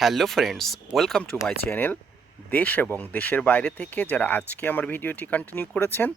Hello friends, welcome to my channel দেশ এবং দেশের বাইরে থেকে যারা আজকে আমার ভিডিওটি কন্টিনিউ করেছেন,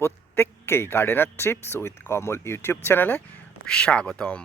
প্রত্যেককেই gardener trips with Kamal YouTube চ্যানেলে স্বাগতম।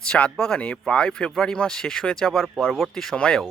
চাঁদ বাগানে প্রায় ফেব্রুয়ারি মাস শেষ হয়ে যাবার পরবর্তী সময়েও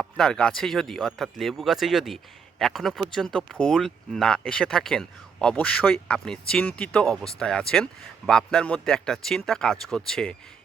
আপনার গাছে যদি, অর্থাৎ লেবু গাছে যদি এখনও পর্যন্ত ফুল না এসে থাকেন, অবশ্যই আপনি চিন্তিত অবস্থায় আছেন বা আপনার মধ্যে একটা চিন্তা কাজ করছে।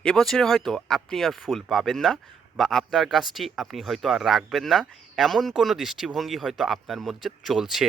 এবছরে হয়তো আপনি আর ফুল পাবেন না বা আপনার গাছটি আপনি হয়তো আর রাখবেন না, এমন কোনো দৃষ্টিভঙ্গি হয়তো আপনার মধ্যে চলছে।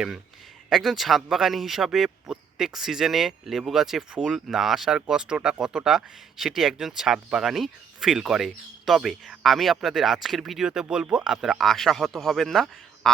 একজন ছাদ বাগানি হিসাবে প্রত্যেক সিজনে লেবু গাছে ফুল না আসার কষ্টটা কতটা, সেটি একজন ছাদ বাগানি ফিল করে। তবে আমি আপনাদের আজকের ভিডিওতে বলব, আপনারা আশাহত হবেন না,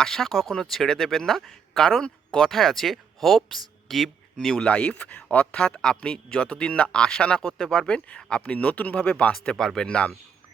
আশা কখনো ছেড়ে দেবেন না, কারণ কথায় আছে হোপস গিভ নিউ লাইফ অর্থাৎ আপনি যতদিন না আশা না করতে পারবেন, আপনি নতুনভাবে বাঁচতে পারবেন না।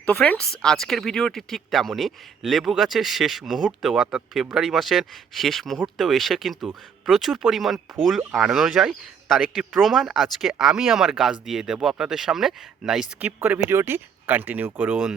তো ফ্রেন্ডস আজকের ভিডিওটি ঠিক তেমনই। লেবু গাছের শেষ মুহূর্তেও, অর্থাৎ ফেব্রুয়ারি মাসের শেষ মুহূর্তেও এসে কিন্তু প্রচুর পরিমাণ ফুল আনানো যায়। তার একটি প্রমাণ আজকে আমি আমার গাছ দিয়ে দেব আপনাদের সামনে। না স্কিপ করে ভিডিওটি কন্টিনিউ করুন।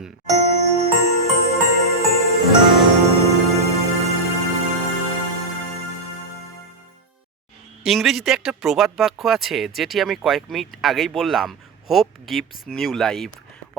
ইংরেজিতে একটা প্রবাদ বাক্য আছে, যেটি আমি কয়েক মিনিট আগেই বললাম হোপ গিভস নিউ লাইফ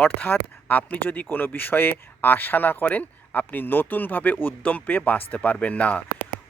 অর্থাৎ আপনি যদি কোনো বিষয়ে আশা না করেন, আপনি নতুনভাবে উদ্যম পেয়ে বাঁচতে পারবেন না।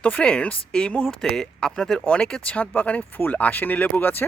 তো ফ্রেন্ডস এই মুহূর্তে আপনাদের অনেকের ছাদ বাগানে ফুল আসেনি লেবু গাছে।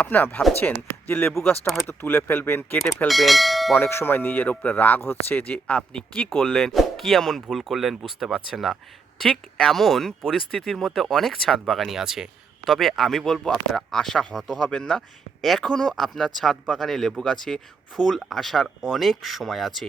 আপনার ভাবছেন যে লেবু গাছটা হয়তো তুলে ফেলবেন, কেটে ফেলবেন, অনেক সময় নিজের উপরে রাগ হচ্ছে যে আপনি কি করলেন, কি এমন ভুল করলেন বুঝতে পারছেন না। ঠিক এমন পরিস্থিতির মধ্যে অনেক ছাদ বাগানি আছে। তবে আমি বলব আপনারা আশা হত হবেন না। এখনও আপনার ছাদ বাগানে লেবু গাছে ফুল আসার অনেক সময় আছে।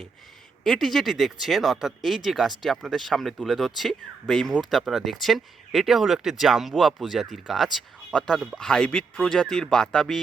এটি যেটি দেখছেন, অর্থাৎ এই যে গাছটি আপনাদের সামনে তুলে ধরছি বেই মুহূর্তে আপনারা দেখছেন, এটা হলো একটি জাম্বুয়া প্রজাতির গাছ। অর্থাৎ হাইব্রিড প্রজাতির বাতাবি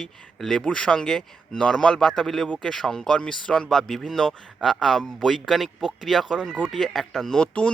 লেবুর সঙ্গে নর্মাল বাতাবি লেবুকে সংকর মিশ্রণ বা বিভিন্ন বৈজ্ঞানিক প্রক্রিয়াকরণ ঘটিয়ে একটা নতুন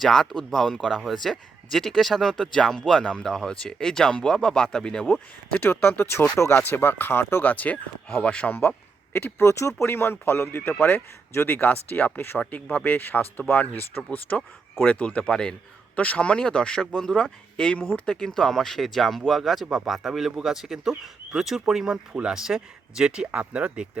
জাত উদ্ভাবন করা হয়েছে, যেটিকে সাধারণত জাম্বুয়া নাম দেওয়া হয়েছে। এই জাম্বুয়া বা বাতাবি লেবু, যেটি অত্যন্ত ছোট গাছে বা খাঁটো গাছে হওয়া সম্ভব। এটি প্রচুর পরিমাণ ফলন দিতে পারে যদি গাছটি আপনি সঠিকভাবে স্বাস্থ্যবান, হৃষ্টপুষ্ট করে তুলতে পারেন। তো সম্মানীয় দর্শক বন্ধুরা, এই মুহূর্তে কিন্তু আমার সেই জাম্বুয়া গাছ বা বাতাবি লেবু গাছে কিন্তু প্রচুর পরিমাণ ফুল আসে, যেটি আপনারা দেখতে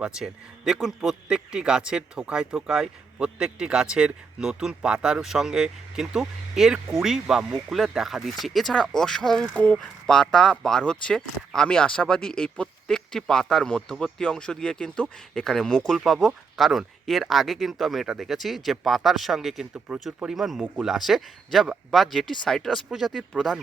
পাচ্ছেন। দেখুন, প্রত্যেকটি গাছের থোকায় থোকায়, প্রত্যেকটি গাছের নতুন পাতার সঙ্গে কিন্তু এর কুড়ি বা মুকুলের দেখা দিচ্ছে। এছাড়া অসংখ্য পাতা বার হচ্ছে। আমি আশাবাদী এই প্রত্যেকটি পাতার মধ্যবর্তী অংশ দিয়ে কিন্তু এখানে মুকুল পাবো। কারণ এর আগে কিন্তু আমি এটা দেখেছি যে পাতার সঙ্গে কিন্তু প্রচুর পরিমাণ মুকুল আসে, যা বা যেটি সাইট্রাস প্রজাতির প্রধান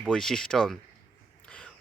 বৈশিষ্ট্য।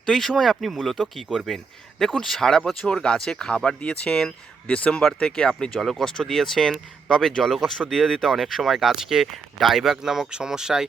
তো এই সময় আপনি মূলত কি করবেন? দেখুন, সারা বছর গাছে খাবার দিয়েছেন ডিসেম্বর থেকে আপনি জলকষ্ট দিয়েছেন। তবে জলকষ্ট দিয়ে দিতে অনেক সময় গাছকে ডাইব্যাক নামক সমস্যায়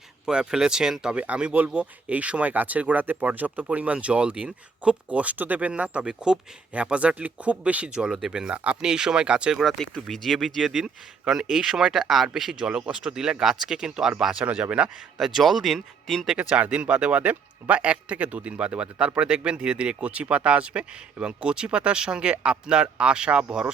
ফেলেছেন। তবে আমি বলব, এই সময় গাছের গোড়াতে পর্যাপ্ত পরিমাণ জল দিন। খুব কষ্ট দেবেন না, তবে খুব হ্যাপাজার্টলি খুব বেশি জলও দেবেন না। আপনি এই সময় গাছের গোড়াতে একটু ভিজিয়ে ভিজিয়ে দিন। কারণ এই সময়টা আর বেশি জলকষ্ট দিলে গাছকে কিন্তু আর বাঁচানো যাবে না। তাই জল দিন তিন থেকে চার দিন বাদে বাদে বা এক থেকে দুদিন বাদে বাদে। তারপরে দেখবেন ধীরে ধীরে কচি পাতা আসবে এবং কচি পাতার সঙ্গে আপনার আশা, ভরসা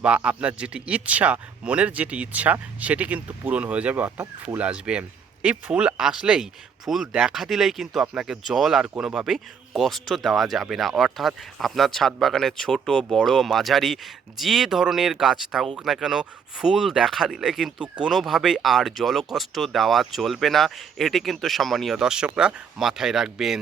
বা আপনার যেটি ইচ্ছা, মনের যেটি ইচ্ছা, সেটি কিন্তু পূরণ হয়ে যাবে, অর্থাৎ ফুল আসবে। এই ফুল আসলেই, ফুল দেখা দিলেই কিন্তু আপনাকে জল আর কোনোভাবেই কষ্ট দেওয়া যাবে না। অর্থাৎ আপনার ছাদ বাগানে ছোট, বড়, মাঝারি, যে ধরনের গাছ থাকুক না কেন, ফুল দেখা দিলে কিন্তু কোনোভাবেই আর জলকষ্ট দেওয়া চলবে না। এটি কিন্তু সম্মানীয় দর্শকরা মাথায় রাখবেন।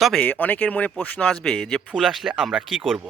তবে অনেকের মনে প্রশ্ন আসবে যে, ফুল আসলে আমরা কি করব।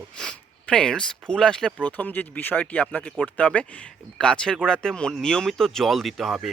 ফ্রেন্ডস ফুল আসলে প্রথম যে বিষয়টি আপনাকে করতে হবে, গাছের গোড়াতে নিয়মিত জল দিতে হবে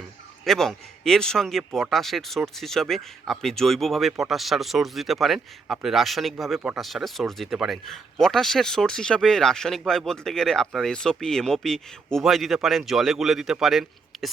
এবং এর সঙ্গে পটাশের সোর্স হিসাবে আপনি জৈবভাবে পটাশ সার সোর্স দিতে পারেন, আপনি রাসায়নিকভাবে পটাশ সারের সোর্স দিতে পারেন। পটাশের সোর্স হিসাবে রাসায়নিকভাবে বলতে গেলে আপনার এসওপি এমওপি উভয় দিতে পারেন, জলে গুলে দিতে পারেন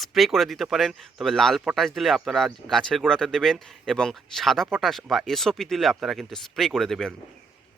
স্প্রে করে দিতে পারেন, তবে লাল পটাশ দিলে আপনারা গাছের গোড়াতে দেবেন এবং সাদা পটাশ বা এসওপি দিলে আপনারা কিন্তু স্প্রে করে দেবেন।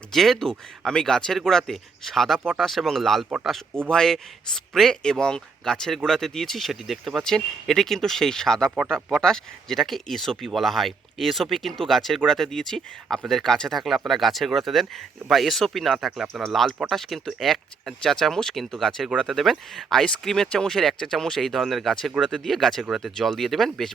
যেহেতু আমি গাছের গোড়াতে সাদা পটাশ এবং লাল পটাশ উভয়ে স্প্রে এবং গাছের গোড়াতে দিয়েছি, সেটি দেখতে পাচ্ছেন। এটি কিন্তু সেই সাদা পটা, পটাশ, যেটাকে এসওপি বলা হয়। এসওপি কিন্তু গাছের গোড়াতে দিয়েছি। আপনাদের কাছে থাকলে আপনারা গাছের গোড়াতে দেন বা এসওপি না থাকলে আপনারা লাল পটাশ কিন্তু এক চা, চামচ কিন্তু গাছের গোড়াতে দেবেন। আইসক্রিমের চামচের এক চা, চামচ এই ধরনের গাছের গোড়াতে দিয়ে গাছের গোড়াতে জল দিয়ে দেবেন, বেশ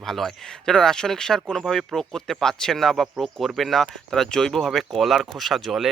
ভালো হয়। যারা রাসায়নিক সার কোনোভাবে প্রয়োগ করতে পাচ্ছেন না বা প্রয়োগ করবেন না, তারা জৈবভাবে কলার খোসা জলে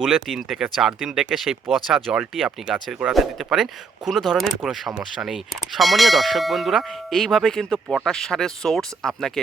গুলে তিন থেকে চার দিন রেখে সেই পচা জলটি আপনি গাছের গোড়াতে দিতে পারেন। কোনো ধরনের কোনো সমস্যা নেই। সম্মানীয় দর্শক বন্ধুরা, এইভাবে কিন্তু পটাশ সারের সোর্স আপনাকে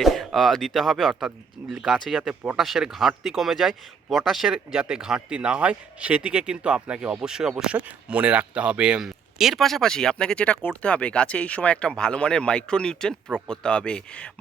দিতে হবে। অর্থাৎ গাছে যাতে পটাশের ঘাটতি কমে যায়, পটাশের যাতে ঘাটতি না হয়, সেদিকে কিন্তু আপনাকে অবশ্যই অবশ্যই মনে রাখতে হবে। এর পাশাপাশি আপনাকে যেটা করতে হবে, গাছে এই সময় একটা ভালো মানের মাইক্রোনিউট্রেন্ট প্রয়োগ করতে হবে।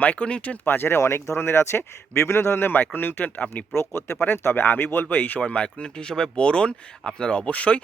মাইক্রোনিউট্রেন্ট বাজারে অনেক ধরনের আছে, বিভিন্ন ধরনের মাইক্রোনিউট্রেন্ট আপনি প্রয়োগ করতে পারেন, তবে আমি বলব এই সময় মাইক্রোনিউট্রেন্ট হিসেবে বোরন আপনার অবশ্যই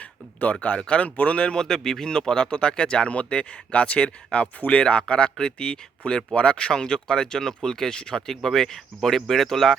দরকার। কারণ বোরনের মধ্যে বিভিন্ন পদার্থ থাকে, যার মধ্যে গাছের ফুলের আকার আকৃতি, ফুলের পরাগ সংযোগ করার জন্য ফুলকে সঠিকভাবে বেড়ে বেড়ে তোলা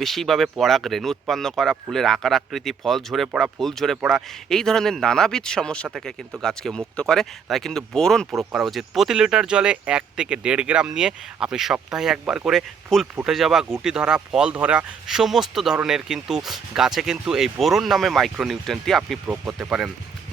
বেশিভাবে পরাগ রেণু উৎপন্ন করা, ফুলের আকার আকৃতি, ফল ঝরে পড়া, ফুল ঝরে পড়া, এই ধরনের নানাবিধ সমস্যা থেকে কিন্তু গাছকে মুক্ত করে। তাই কিন্তু বোরন প্রয়োগ করা উচিত। প্রতি লিটার জলে এক থেকে দেড় গ্রাম নিয়ে আপনি সপ্তাহে একবার করে ফুল ফুটে যাওয়া, গুটি ধরা, ফল ধরা, সমস্ত ধরনের কিন্তু গাছে কিন্তু এই বোরন নামে মাইক্রোনিউট্রেন্টটি আপনি প্রয়োগ করতে পারেন।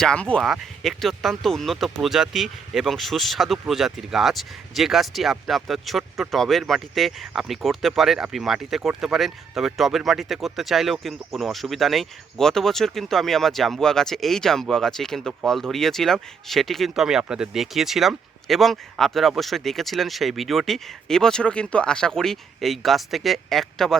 জাম্বুয়া একটি অত্যন্ত উন্নত প্রজাতি এবং সুস্বাদু প্রজাতির গাছ। যে গাছটি আপনি আপনার ছোট্ট টবের মাটিতে আপনি করতে পারেন, আপনি মাটিতে করতে পারেন, তবে টবের মাটিতে করতে চাইলেও কিন্তু কোনো অসুবিধা নেই। গত বছর কিন্তু আমি আমার জাম্বুয়া গাছে, এই জাম্বুয়া গাছে কিন্তু ফল ধরিয়েছিলাম, সেটি কিন্তু আমি আপনাদের দেখিয়েছিলাম এবং আপনারা অবশ্যই দেখেছিলেন সেই ভিডিওটি। এবছরও কিন্তু আশা করি এই গাছ থেকে একটা বা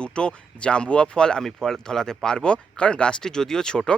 দুটো জাম্বুয়া ফল আমি ফল ধরাতে পারব, কারণ গাছটি যদিও ছোট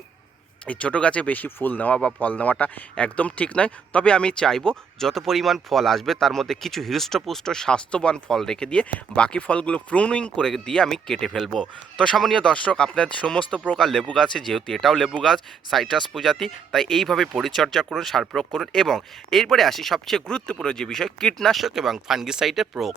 এই ছোটো গাছে বেশি ফুল নেওয়া বা ফল নেওয়াটা একদম ঠিক নয়। তবে আমি চাইব যত পরিমাণ ফল আসবে তার মধ্যে কিছু হৃষ্টপুষ্ট, স্বাস্থ্যবান ফল রেখে দিয়ে বাকি ফলগুলো প্রুনিং করে দিয়ে আমি কেটে ফেলব। তো সামান্য দর্শক, আপনার সমস্ত প্রকার লেবু গাছে যেহেতু এটাও লেবু গাছ, সাইট্রাস প্রজাতি, তাই এইভাবে পরিচর্যা করুন, সার প্রয়োগ করুন এবং এরপরে আসি সবচেয়ে গুরুত্বপূর্ণ যে বিষয়, কীটনাশক এবং ফাঙ্গিসাইডের প্রয়োগ।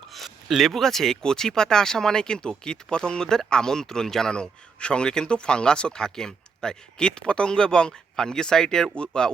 লেবু গাছে কচি পাতা আসা মানে কিন্তু কীট পতঙ্গদের আমন্ত্রণ জানানো, সঙ্গে কিন্তু ফাঙ্গাসও থাকে। তাই কীটপতঙ্গ এবং ফানগিসাইটের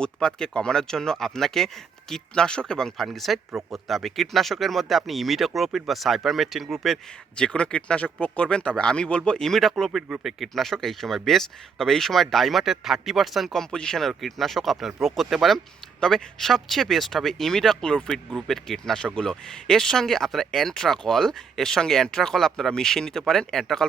উৎপাদকে কমানোর জন্য আপনাকে কীটনাশক এবং ফানগিসাইড প্রয়োগ করতে হবে। কীটনাশকের মধ্যে আপনি ইমিডাক্লোপিড বা সাইপারমেট্রিন গ্রুপের যে কোনো কীটনাশক প্রয়োগ করবেন, তবে আমি বলব ইমিডাক্লোপিড গ্রুপের কীটনাশক এই সময় বেশ, তবে এই সময় ডাইমাটের থার্টি পার্সেন্ট কম্পোজিশনের কীটনাশক আপনার প্রয়োগ করতে পারেন। তবে সবচেয়ে বেস্ট হবে ইমিডাক্লোরফিড গ্রুপের কীটনাশকগুলো। এর সঙ্গে আপনারা অ্যান্ট্রাকল এর সঙ্গে অ্যান্ট্রাকল আপনারা মিশিয়ে নিতে পারেন। অ্যান্ট্রাকল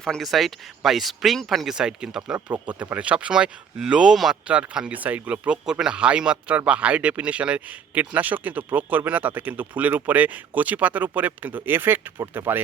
ফাঙ্গিসাইড বা স্প্রিং ফাঙ্গিসাইড কিন্তু আপনারা প্রয়োগ করতে পারেন। সবসময় লো মাত্রার ফাঙ্গিসাইডগুলো প্রয়োগ করবেন। হাই মাত্রার বা হাই ডেফিনেশনের কীটনাশক কিন্তু প্রয়োগ করবে না। তাতে কিন্তু ফুলের উপরে, কচি পাতার উপরে কিন্তু এফেক্ট পড়তে পারে।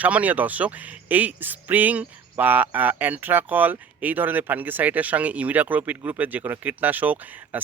সামান্য দর্শক, এই স্প্রিং বা অ্যান্ট্রাকল এই ধরনের ফাঙ্গিসাইডের সঙ্গে ইমিডাক্লোপিড গ্রুপের যে কোনো কীটনাশক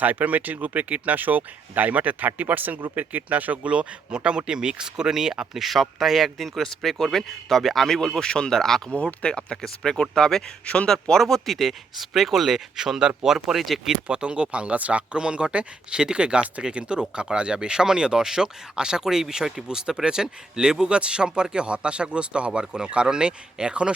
সাইপারমেট্রিন গ্রুপের কীটনাশক, ডাইমাটের থার্টি পার্সেন্ট গ্রুপের কীটনাশকগুলো মোটামুটি মিক্স করে নিয়ে আপনি সপ্তাহে একদিন করে স্প্রে করবেন। তবে আমি বলব সন্ধ্যার আগ মুহূর্তে আপনাকে স্প্রে করতে হবে। সন্ধ্যার পরবর্তীতে স্প্রে করলে সন্ধ্যার পরপরে যে কীট পতঙ্গ ফাঙ্গাসের আক্রমণ ঘটে, সেদিকে গাছ থেকে কিন্তু রক্ষা করা যাবে। সম্মানীয় দর্শক, আশা করি এই বিষয়টি বুঝতে পেরেছেন। লেবু গাছ সম্পর্কে হতাশাগ্রস্ত হবার কোনো কারণ নেই। এখনও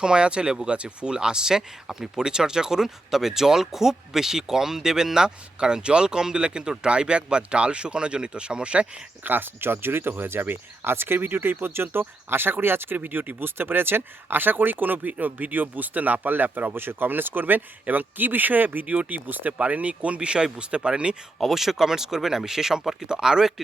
সময় আছে, লেবু গাছে ফুল আসছে। আপনি পরিচর্যা করুন, তবে জল খুব বেশি কম দেবেন না, কারণ জল কম দিলে কিন্তু ড্রাই ব্যাগ বা ডাল শুকানো জনিত সমস্যায় কাজ জর্জরিত হয়ে যাবে। আজকের ভিডিওটি এই পর্যন্ত। আশা করি আজকের ভিডিওটি বুঝতে পেরেছেন। আশা করি কোনো ভিডিও বুঝতে না পারলে আপনারা অবশ্যই কমেন্টস করবেন এবং কি বিষয়ে ভিডিওটি বুঝতে পারেননি, কোন বিষয়ে বুঝতে পারেননি, অবশ্যই কমেন্টস করবেন। আমি সে সম্পর্কিত আরও একটি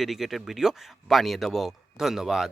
ডেডিকেটেড ভিডিও বানিয়ে দেবো। ধন্যবাদ।